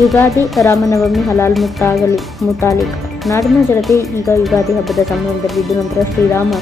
ಯುಗಾದಿ ರಾಮನವಮಿ ಹಲಾಲ್ ಮುತ್ತಾಗಲಿ ಮುತಾಲಿಕ್ ನಾಡಿನ ಜನತೆ ಈಗ ಯುಗಾದಿ ಹಬ್ಬದ ಸಂಭ್ರಮದಲ್ಲಿದ್ದು ನಂತರ ಶ್ರೀರಾಮ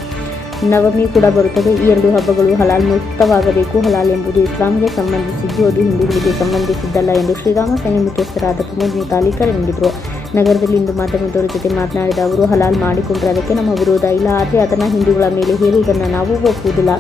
ನವಮಿ ಕೂಡ ಬರುತ್ತದೆ. ಈ ಎರಡು ಹಬ್ಬಗಳು ಹಲಾಲ್ ಮುಕ್ತವಾಗಬೇಕು. ಹಲಾಲ್ ಎಂಬುದು ಇಸ್ಲಾಂಗೆ ಸಂಬಂಧಿಸಿದ್ದು, ಅದು ಹಿಂದೂಗಳಿಗೆ ಸಂಬಂಧಿಸಿದ್ದಲ್ಲ ಎಂದು ಶ್ರೀರಾಮ ಸೇನೆ ಮುಖ್ಯಸ್ಥರಾದ ಕುಮಾರ್ ಮುತಾಲಿಕರ್ ನಗರದಲ್ಲಿ ಇಂದು ಮಾಧ್ಯಮದವರ ಜೊತೆ ಮಾತನಾಡಿದ ಅವರು, ಹಲಾಲ್ ಮಾಡಿಕೊಂಡ್ರೆ ಅದಕ್ಕೆ ನಮ್ಮ ವಿರೋಧ ಇಲ್ಲ. ಆದರೆ ಅದನ್ನು ಹಿಂದೂಗಳ ಮೇಲೆ ಹೇರುವುದನ್ನು ನಾವು ಒಪ್ಪುವುದಿಲ್ಲ.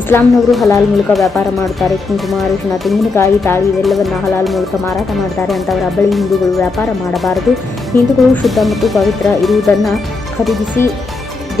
ಇಸ್ಲಾಂನವರು ಹಲಾಲ್ ಮೂಲಕ ವ್ಯಾಪಾರ ಮಾಡುತ್ತಾರೆ. ಕುಂಕುಮ ಅರಿಶಿನ ತೆಂಗಿನಕಾಯಿ ತಾಳಿ ಇವೆಲ್ಲವನ್ನು ಹಲಾಲ್ ಮೂಲಕ ಮಾರಾಟ ಮಾಡ್ತಾರೆ ಅಂತವರ ಬಳಿ ಹಿಂದೂಗಳು ವ್ಯಾಪಾರ ಮಾಡಬಾರದು. ಹಿಂದೂಗಳು ಶುದ್ಧ ಮತ್ತು ಪವಿತ್ರ ಇರುವುದನ್ನು ಖರೀದಿಸಿ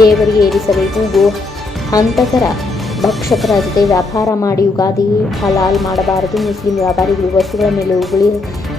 ದೇವರಿಗೆ ಏರಿಸಬೇಕು. ಗೋ ಹಂತಕರ ಭಕ್ಷಕರ ಜೊತೆ ವ್ಯಾಪಾರ ಮಾಡಿ ಯುಗಾದಿ ಹಲಾಲ್ ಮಾಡಬಾರದು. ಮುಸ್ಲಿಂ ವ್ಯಾಪಾರಿಗಳು ವಸ್ತುಗಳ ಮೇಲೆ ಉಗುಳಿ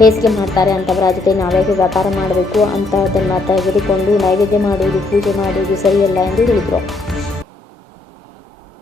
ಹೇಸಿಗೆ ಮಾಡ್ತಾರೆ ಅಂಥವರ ಜೊತೆ ನಾವೇಗೆ ವ್ಯಾಪಾರ ಮಾಡಬೇಕು. ಅಂತಹದನ್ನು ತೆಗೆದುಕೊಂಡು ನೈವೇದ್ಯ ಮಾಡುವುದು, ಪೂಜೆ ಮಾಡುವುದು ಸರಿಯಲ್ಲ ಎಂದು ಹೇಳಿದರು.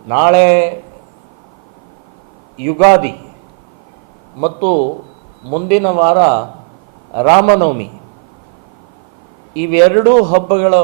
ನಾಳೆ ಯುಗಾದಿ ಮತ್ತು ಮುಂದಿನ ವಾರ ರಾಮನವಮಿ ಇವೆರಡೂ ಹಬ್ಬಗಳ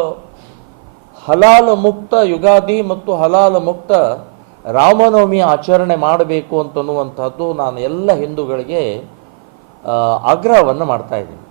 ಹಲಾಲ ಮುಕ್ತ ಯುಗಾದಿ ಮತ್ತು ಹಲಾಲ ಮುಕ್ತ ರಾಮನವಮಿ ಆಚರಣೆ ಮಾಡಬೇಕು ಅಂತನ್ನುವಂಥದ್ದು ನಾನು ಎಲ್ಲ ಹಿಂದೂಗಳಿಗೆ ಆಗ್ರಹವನ್ನು ಮಾಡ್ತಾ ಇದ್ದೀನಿ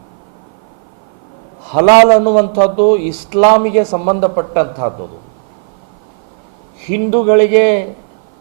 ಹಲಾಲ್ ಅನ್ನುವಂಥದ್ದು ಇಸ್ಲಾಮಿಗೆ ಸಂಬಂಧಪಟ್ಟಂಥದ್ದು. ಹಿಂದೂಗಳಿಗೆ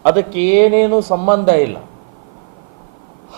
ಅದಕ್ಕೆ ಏನೇನು ಸಂಬಂಧ ಇಲ್ಲ.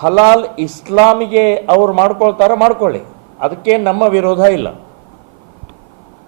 ಹಲಾಲ್ ಇಸ್ಲಾಮಿಗೆ ಅವ್ರು ಮಾಡ್ಕೊಳ್ತಾರೆ ಮಾಡ್ಕೊಳ್ಳಿ. ಅದಕ್ಕೆ ನಮ್ಮ ವಿರೋಧ ಇಲ್ಲ.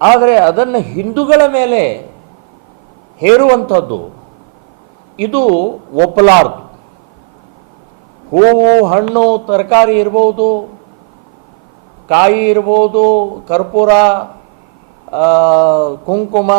ಆದರೆ ಅದನ್ನು ಹಿಂದೂಗಳ ಮೇಲೆ ಹೇರುವಂಥದ್ದು ಇದು ಒಪ್ಪಲಾರದು. ಹೂವು, ಹಣ್ಣು, ತರಕಾರಿ ಇರ್ಬೋದು, ಕಾಯಿ ಇರ್ಬೋದು, ಕರ್ಪೂರ ಕುಂಕುಮ,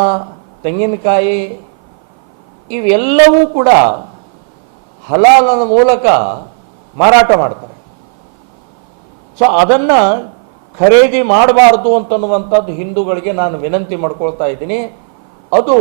ತೆಂಗಿನಕಾಯಿ ಇವೆಲ್ಲವೂ ಕೂಡ ಹಲಾಲನ ಮೂಲಕ ಮಾರಾಟ ಮಾಡ್ತಾರೆ. ಸೊ ಅದನ್ನು ಖರೀದಿ ಮಾಡಬಾರ್ದು ಅಂತನ್ನುವಂಥದ್ದು ಹಿಂದೂಗಳಿಗೆ ನಾನು ವಿನಂತಿ ಮಾಡ್ಕೊಳ್ತಾ ಇದ್ದೀನಿ. ಅದು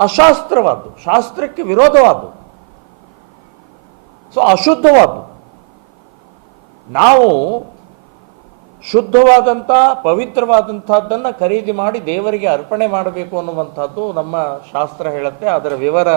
ಅಶಾಸ್ತ್ರವಾದ್ದು, ಶಾಸ್ತ್ರಕ್ಕೆ ವಿರೋಧವಾದ್ದು. ಸೊ ಅಶುದ್ಧವಾದ್ದು. ನಾವು ಶುದ್ಧವಾದಂಥ, ಪವಿತ್ರವಾದಂಥದ್ದನ್ನು ಖರೀದಿ ಮಾಡಿ ದೇವರಿಗೆ ಅರ್ಪಣೆ ಮಾಡಬೇಕು ಅನ್ನುವಂಥದ್ದು ನಮ್ಮ ಶಾಸ್ತ್ರ ಹೇಳುತ್ತೆ. ಅದರ ವಿವರ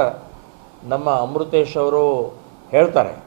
ನಮ್ಮ ಅಮೃತೇಶ್ ಅವರು ಹೇಳ್ತಾರೆ.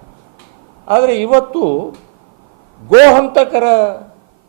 ಆದರೆ ಇವತ್ತು ಗೋಹಂತಕರ,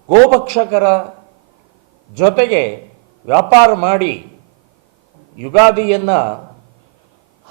ಗೋಭಕ್ಷಕರ ಜೊತೆಗೆ ವ್ಯಾಪಾರ ಮಾಡಿ ಯುಗಾದಿಯನ್ನು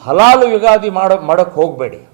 ಹಲಾಲು ಯುಗಾದಿ ಮಾಡ ಮಾಡೋಕ್ಕೆ ಹೋಗಬೇಡಿ.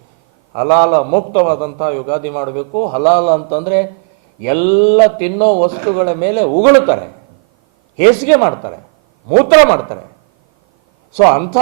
ಹಲಾಲ ಮುಕ್ತವಾದಂಥ ಯುಗಾದಿ ಮಾಡಬೇಕು. ಹಲಾಲ ಅಂತಂದರೆ ಎಲ್ಲ ತಿನ್ನೋ ವಸ್ತುಗಳ ಮೇಲೆ ಉಗುಳುತ್ತಾರೆ. ಹೇಸಿಗೆ ಮಾಡ್ತಾರೆ, ಮೂತ್ರ ಮಾಡ್ತಾರೆ. ಸೊ ಅಂಥ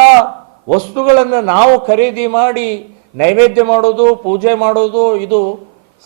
ವಸ್ತುಗಳನ್ನು ನಾವು ಖರೀದಿ ಮಾಡಿ ನೈವೇದ್ಯ ಮಾಡೋದು, ಪೂಜೆ ಮಾಡೋದು, ಇದು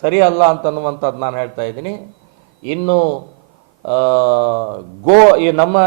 ಸರಿಯಲ್ಲ ಅಂತನ್ನುವಂಥದ್ದು ನಾನು ಹೇಳ್ತಾ ಇದ್ದೀನಿ. ಇನ್ನು ಗೋ, ಈ ನಮ್ಮ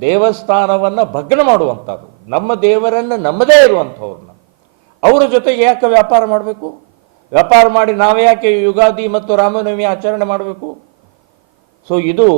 ದೇವಸ್ಥಾನವನ್ನು ಭಗ್ನ ಮಾಡುವಂಥದ್ದು. ನಮ್ಮ ದೇವರನ್ನು ನಮ್ಮದೇ ಇರುವಂಥವ್ರನ್ನ. ಅವರ ಜೊತೆಗೆ ಯಾಕೆ ವ್ಯಾಪಾರ ಮಾಡಬೇಕು? ವ್ಯಾಪಾರ ಮಾಡಿ ನಾವು ಯಾಕೆ ಯುಗಾದಿ ಮತ್ತು ರಾಮನವಮಿ ಆಚರಣೆ ಮಾಡಬೇಕು? ಸೊ ಇದು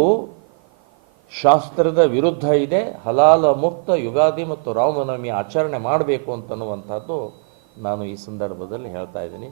ಶಾಸ್ತ್ರದ ವಿರುದ್ಧ ಇದೆ. ಹಲಾಲ ಮುಕ್ತ ಯುಗಾದಿ ಮತ್ತು ರಾಮನವಮಿ ಆಚರಣೆ ಮಾಡಬೇಕು ಅಂತನ್ನುವಂಥದ್ದು ನಾನು ಈ ಸಂದರ್ಭದಲ್ಲಿ ಹೇಳ್ತಾ ಇದ್ದೀನಿ.